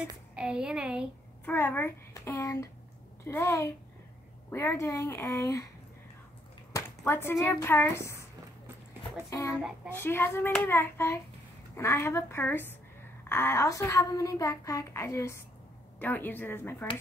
It's A and A. Forever, and today we are doing a What's, in What's Your in- Purse? What's in And my backpack? she has a mini backpack, and I have a purse. I also have a mini backpack. I just don't use it as my purse.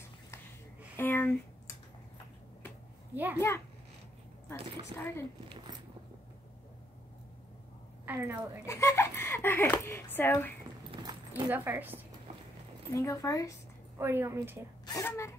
And yeah. yeah, let's get started. I don't know what we're doing. Alright, so You go first. Me go first. Or do you want me to? It don't matter.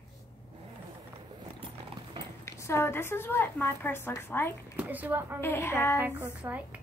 So this is what my purse looks like. This is what my It backpack looks like.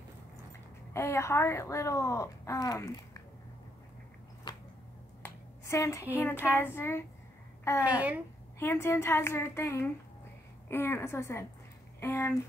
A hard little um Hand sanitizer. Uh, Hand. hand sanitizer thing, and that's what I said, and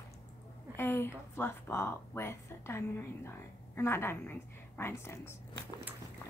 a fluff ball with diamond rings on it, or not diamond rings, rhinestones.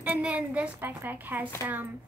And then this backpack has some,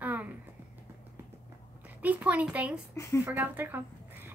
um, these pointy things. Forgot what they're called.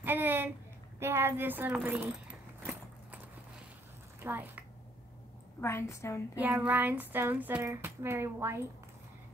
And then they have this little bitty, like, Rhinestone. Thing. yeah, rhinestones that are very white.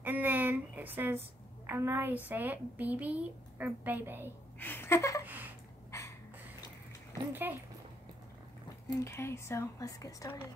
And then it says, I don't know how you say it, BB or Bebe. Okay. okay, so let's get started.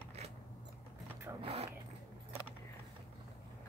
Oh, Phone pocket.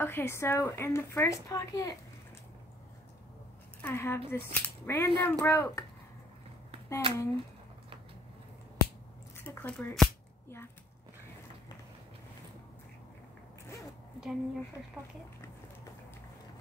Okay, so in the first pocket, I have this random broke thing. The clipper. Yeah. Done in your first pocket.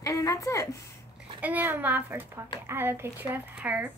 And then that's it. And then in my first pocket, I have a picture of her.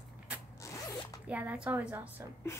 Yeah, that's always awesome.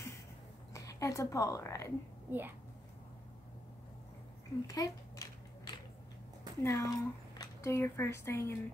It's a Polaroid. Yeah. Okay. Now, do your first thing and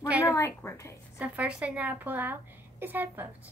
we're Okay, gonna the- like rotate. The first thing that I pull out is headphones.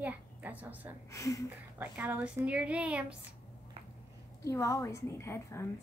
Yeah, that's awesome. like, gotta listen to your jams. you always need headphones.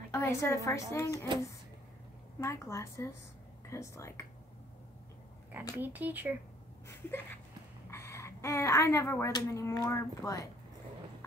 Like Okay, so the first thing is my glasses, cause like, Gotta be a teacher. and I never wear them anymore, but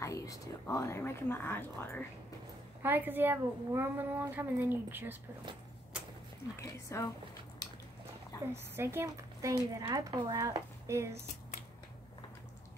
I used to. Oh, they're making my eyes water. Probably because you haven't worn them in a long time and then you just put them. Okay, so The second thing that I pull out is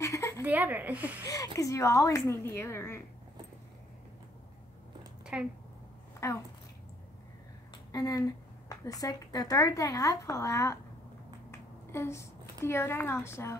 deodorant. Because you always need deodorant. Turn. Oh. And then the sec the third thing I pull out is deodorant also.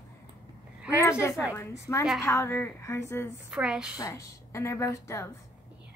We have is different like ones. Mine's yeah. powder, hers is fresh. fresh. And they're both Dove. Yeah.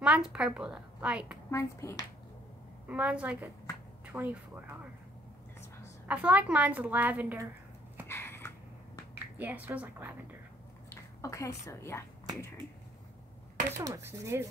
Mine's purple though. Like, Mine's pink. mine's like a 24 hour. So I feel like mine's lavender. Yeah, it smells like lavender. Okay, so yeah, your turn. This one looks new.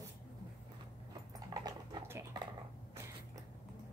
Okay.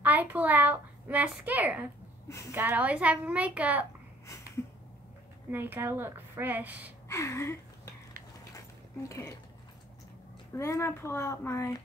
I pull out mascara. gotta always have your makeup. Now you gotta look fresh. okay. Then I pull out my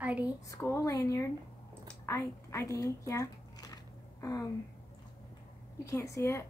ID. school lanyard. I ID, yeah. Um you can't see it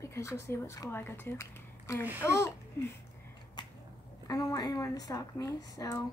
because you'll see what school I go to. And Oh! I don't want anyone to stalk me, so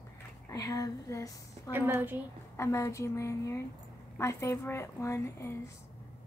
I have this Emoji. emoji lanyard. My favorite one is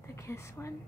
the kiss one.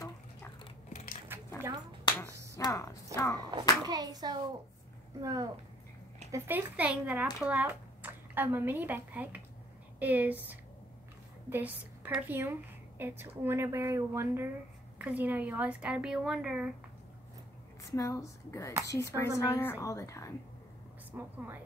Oh, yeah. Yeah. Yeah, yeah, yeah. Okay, so the the fifth thing that I pull out of my mini backpack is this perfume. It's Winterberry Wonder, cause you know you always gotta be a wonder. It smells good. She sprays it on her all the time. smells amazing.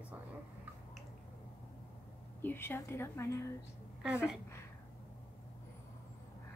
You shoved it up my nose. I bet.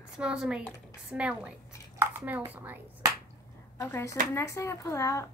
smells amazing. Smell it. Smells amazing. Okay, so the next thing I pull out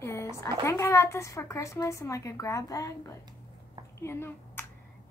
is I think I got this for Christmas in like a grab bag, but you know,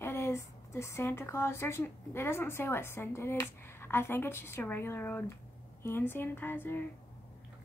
it is the Santa Claus. There's it doesn't say what scent it is. I think it's just a regular old hand sanitizer,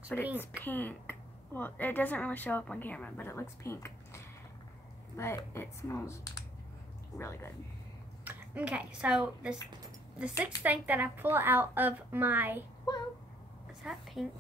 but it's pink. Well, it doesn't really show up on camera, but it looks pink. But it smells really good. Okay, so this the sixth thing that I pull out of my whoa, is that pink?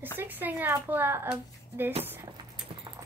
The sixth thing that I'll pull out of this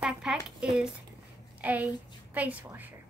backpack is a face washer.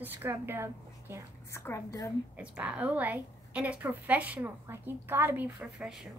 It's a scrub dub. Yeah. Scrub dub. It's by Olay. And it's professional. Like, you gotta be professional.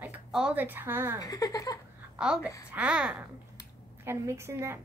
Like, all the time. all the time. Gotta mix in that.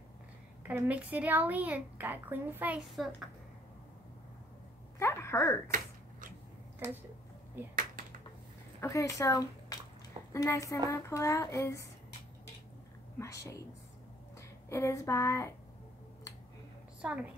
Gotta mix it all in. Gotta clean your face. Look. That hurts. Does it? Yeah. Okay, so the next thing I'm gonna pull out is my shades. It is by Sonic Man.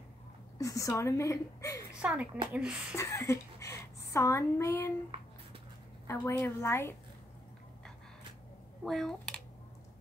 Sonoman. Sonic Man. Sonman. A Way of Light. Well,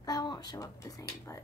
that won't show up the same, but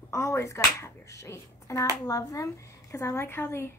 you always gotta have your shades. And I love them because I like how the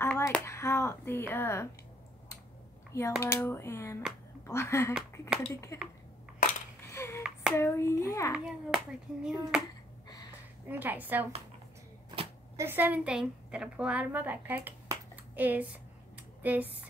I like how the uh yellow and black go together. So yeah. Yellow, black and yellow. Okay, so the seventh thing that I pull out of my backpack is this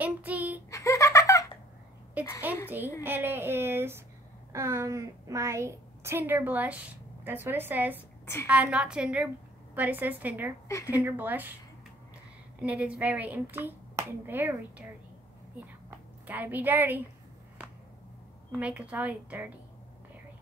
empty. it's empty, and it is um, my Tinder blush. That's what it says. I'm not Tinder, but it says Tinder. Tinder blush, and it is very empty and very dirty. You know, gotta be dirty. Makeup's always dirty. Very.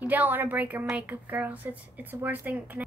You don't want to break your makeup, girls. It's it's the worst thing that can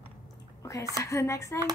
Okay, so the next thing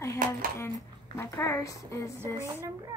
I have in my purse is this Random brush.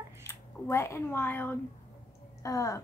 Wet and Wild uh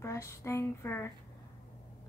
brush thing for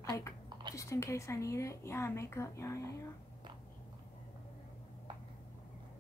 like just in case I need it. Yeah, makeup. Yeah, yeah,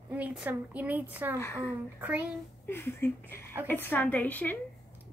You need some. You need some um cream. Okay, it's foundation.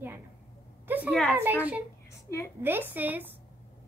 yeah, I know. This is Yeah, it's foundation. Yeah, This is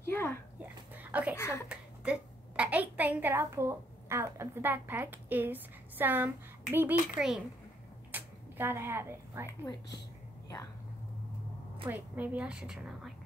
yeah. Yeah. Okay. So the the eighth thing that I'll pull out of the backpack is some BB cream. Gotta have it. Like Which Yeah. wait, maybe I should turn it like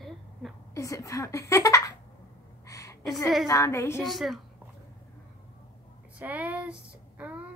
this. No. is it? Found- is It it foundation? Still- It says um.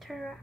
Turn around.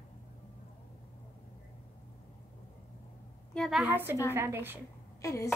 Yeah, that has to be found- foundation. It is.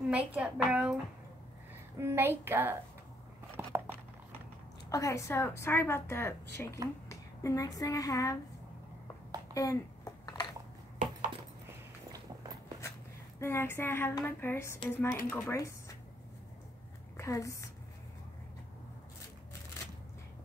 Makeup, bro. Makeup. Okay, so sorry about the shaking. The next thing I have in the next thing I have in my purse is my ankle brace. Cause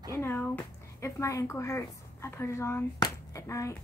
you know, if my ankle hurts, I put it on at night.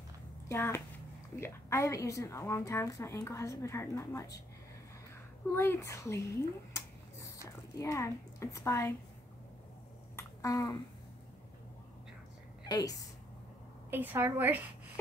Yeah. Yeah. I haven't used it in a long time because my ankle hasn't been hurting that much lately. So yeah, it's by um Ace. Ace Hardware.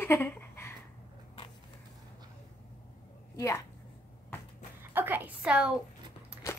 yeah. Okay, so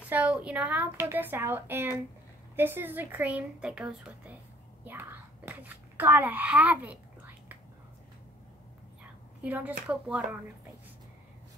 so you know how I pulled this out, and this is the cream that goes with it. Yeah, because you gotta have it. You don't just put water on your face.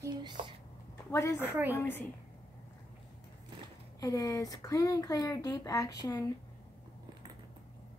Use What is it? Let me see. It is clean and clear deep action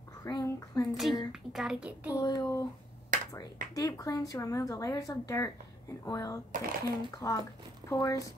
cream cleanser deep. You gotta get deep. oil free. Deep cleans to remove the layers of dirt and oil that can clog pores.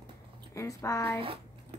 And it's by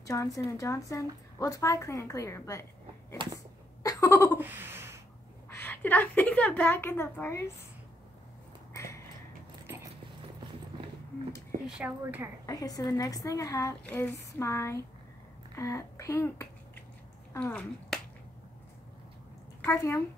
Johnson and Johnson. Well, it's by Clean and Clear, but it's. Did I make that back in the purse? You shall return. Okay, so the next thing I have is my uh, pink um, perfume.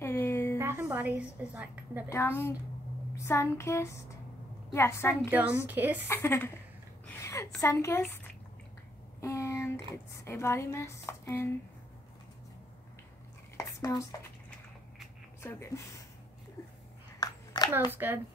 It is Bath and Bodies is like the best. Dumb Sun Kissed. Yeah, Sun dumb kiss. Sun Kissed. And it's a body mist and it smells so good. Smells good.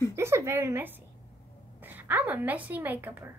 This is very messy. I'm a messy makeupper.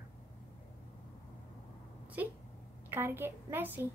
See? Gotta get messy.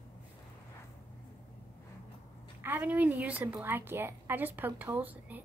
I haven't even used the black yet. I just poked holes in it.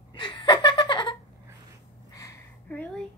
really?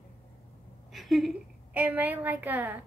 It made like a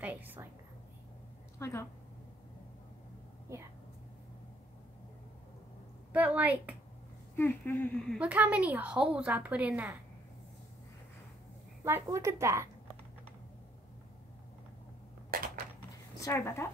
face, like like a Yeah. But like, look how many holes I put in that. Like, look at that. Sorry about that.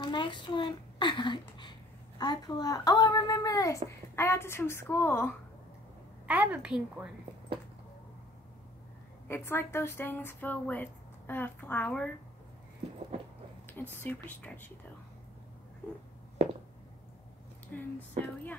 The next one, I pull out. Oh, I remember this. I got this from school. I have a pink one. It's like those things filled with uh, flour. It's super stretchy though. And so, yeah.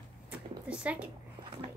The second, wait.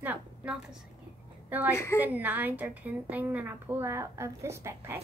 No, not the second. The like the ninth or tenth thing that I pull out of this backpack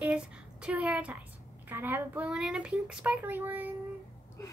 is two hair ties. You gotta have a blue one and a pink sparkly one.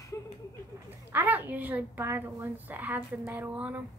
I don't usually buy the ones that have the metal on them,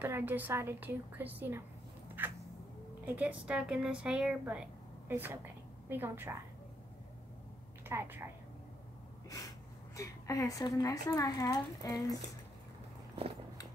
but I decided to because you know it gets stuck in this hair, but it's okay. We gonna try it. Gotta try it. Okay, so the next one I have is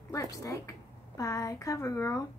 lipstick by CoverGirl.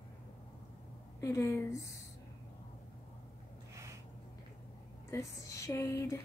It is this shade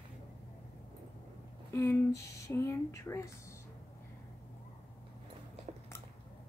Enchantress.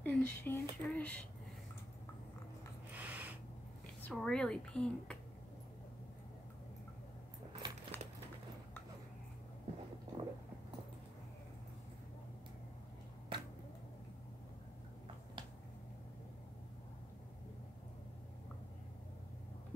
Enchantress. It's really pink.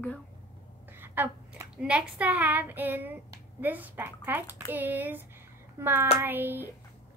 Go. Oh, next I have in this backpack is my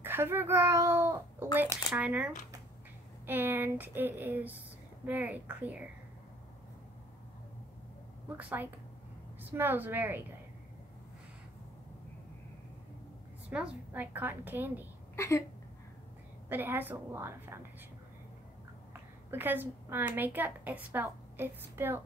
CoverGirl lip shiner and it is very clear. Looks like, smells very good. smells like cotton candy, but it has a lot of foundation on it. Because my makeup, it spilled, it spilled,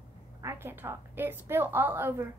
I can't talk, it spilled all over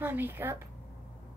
my makeup.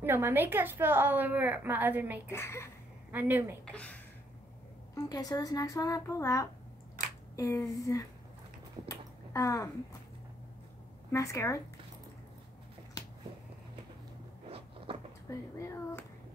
No, my makeup spilled all over my other makeup. my new makeup. Okay, so this next one I pull out is um mascara.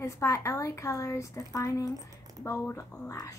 It's by LA Colors Defining Bold Lash.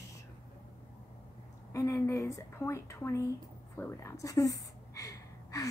And it is 0.20 fluid ounces.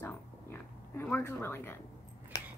so, yeah. It works really good.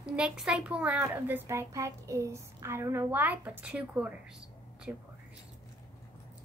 Next I pull out of this backpack is, I don't know why, but two quarters. Two quarters.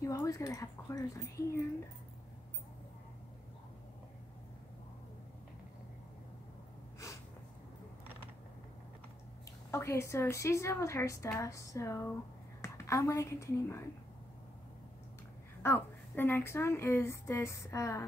You always gotta have quarters on hand. Okay, so she's done with her stuff, so I'm gonna continue mine. Oh, the next one is this uh,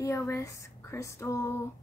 EOS crystal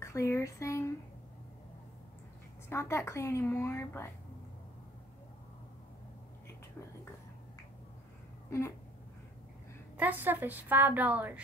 clear thing. It's not that clear anymore, but it's really good. And it, That stuff is five dollars.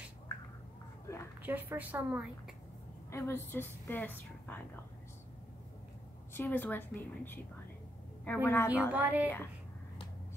Yeah. Just for some like it was just this for five dollars. She was with me when she bought it, or when, When I you bought, bought it. it? Yeah.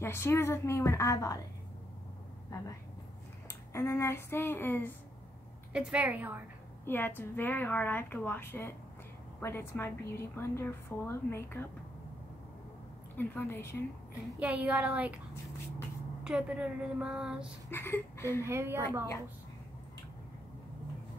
Yeah, she was with me when I bought it. Bye bye. And the next thing is it's very hard. Yeah, it's very hard. I have to wash it. But it's my beauty blender full of makeup and foundation. And Yeah, you gotta like dip it under the eyes. Them heavy eyeballs. yeah.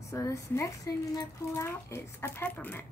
so this next thing that I pull out is a peppermint.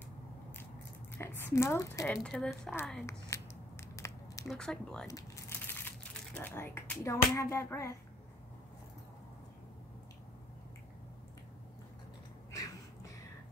It's melted to the sides. Looks like blood. But like, you don't want to have that breath.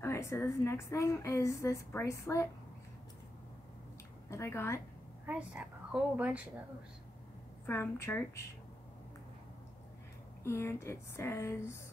okay, so this next thing is this bracelet that I got I just have a whole bunch of those. from church. And it says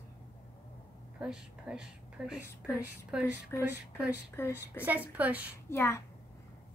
Push, push, push, push, push, push, push, push. push, says push. Yeah.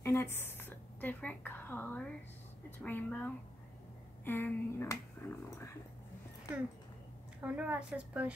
And it's different colors. It's rainbow. And, you know, I don't know what. Hmm. I wonder why it says push.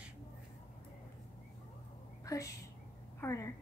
Push harder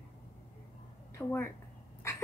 to work.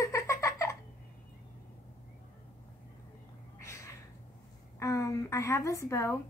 um, I have this bow.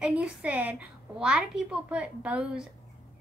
And you said, why do people put bows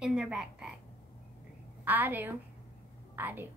in their backpack? I do. I do.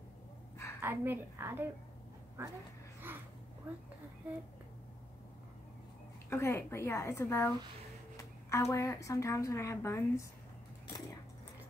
I admit it. I do. I do. What the heck? Okay, but yeah, it's a bow. I wear it sometimes when I have buns. It's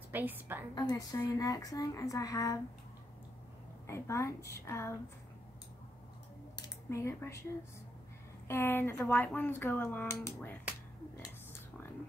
space sponge. Okay, so the next thing is I have a bunch of makeup brushes. And the white ones go along with this one.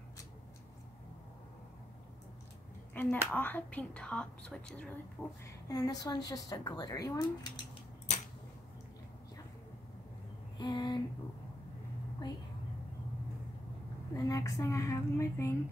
And they all have pink tops, which is really cool. And then this one's just a glittery one. Yep. And, ooh, wait. The next thing I have in my thing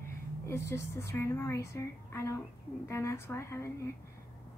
is just this random eraser. I don't, don't ask why I have it in here.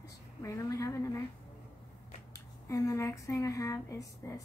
Just randomly have it in there. And the next thing I have is this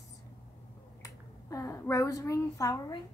uh, rose ring, flower ring.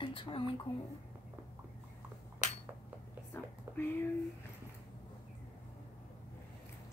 It's really cool. So, man.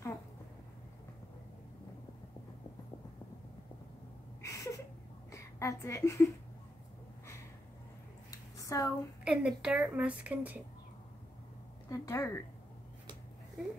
Oh. That's it. so, And the dirt must continue. the dirt. Mm-hmm.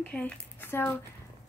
Okay, so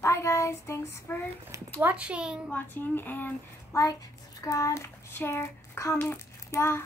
bye guys. Thanks for Watching. watching and like, subscribe, share, comment, yeah,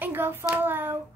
And go follow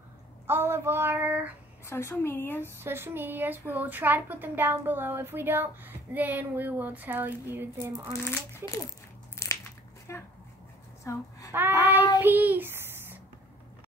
all of our social medias. social medias. We will try to put them down below. If we don't, then we will tell you them on our next video. So, Bye. Bye. Peace.